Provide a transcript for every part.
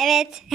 Evet.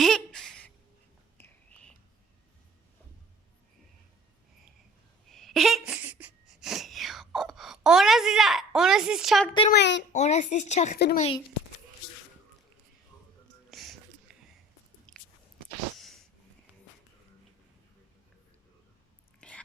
Ona siz ona siz çaktırmayın. Ona siz çaktırmayın.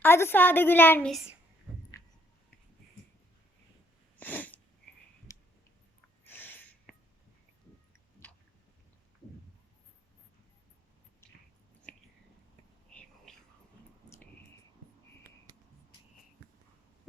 Adı Sade Gülermiş.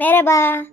Merhaba.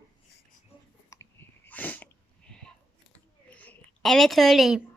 Evet öyleyim.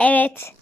evet.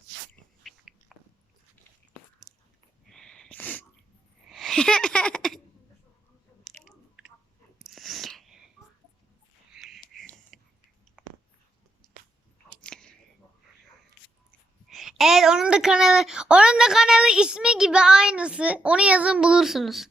Onun da kanalı onun da kanalı ismi gibi aynısı. Onu yazın bulursunuz.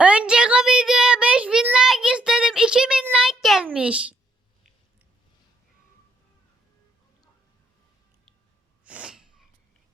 Önceki videoya 5000 like istedim. 2000 like gelmiş.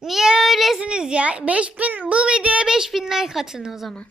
Niye öylesiniz ya? 5000 bu videoya 5000 like atın o zaman.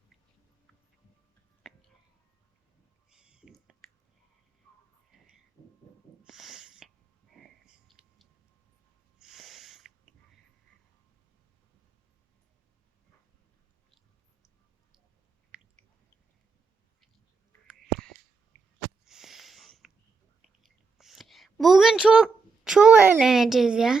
Bugün çok çok eğleneceğiz ya.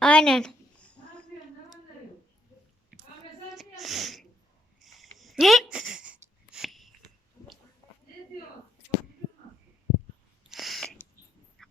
Aynen. Ne?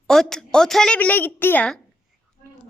Ot, otele bile gitti ya.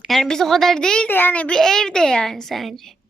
Yani biz o kadar değil de yani bir evde yani sadece.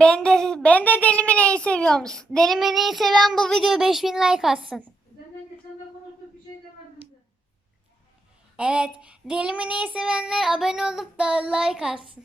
Ben de ben de Deli Mine'yi seviyorum. Deli Mine'yi seven bu videoya 5000 like atsın. Evet. Deli Mine'yi sevenler abone olup da like atsın.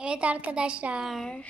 Evet arkadaşlar.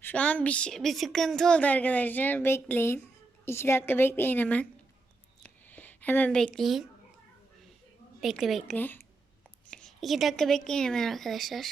Şu an bir, şey- bir sıkıntı oldu arkadaşlar. Bekleyin. İki dakika bekleyin hemen. Hemen bekleyin. Bekle bekle. İki dakika bekleyin hemen arkadaşlar.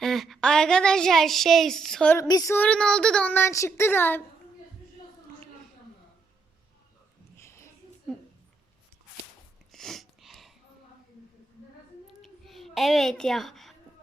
Heh, arkadaşlar şey sor, bir sorun oldu da ondan çıktı da Evet ya.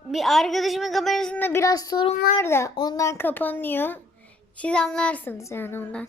Bir arkadaşımın kamerasında biraz sorun var da ondan kapanıyor. Siz anlarsınız yani ondan.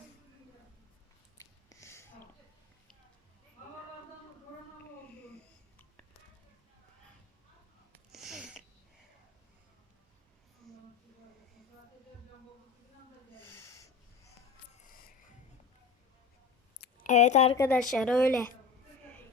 Evet arkadaşlar öyle.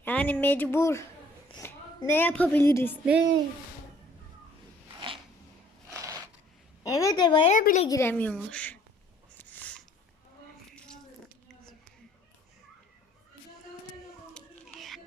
Yani mecbur. Ne yapabiliriz? Ne? Evet evaya bile giremiyormuş.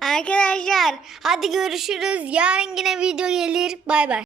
Arkadaşlar hadi görüşürüz. Yarın yine video gelir. Bay bay.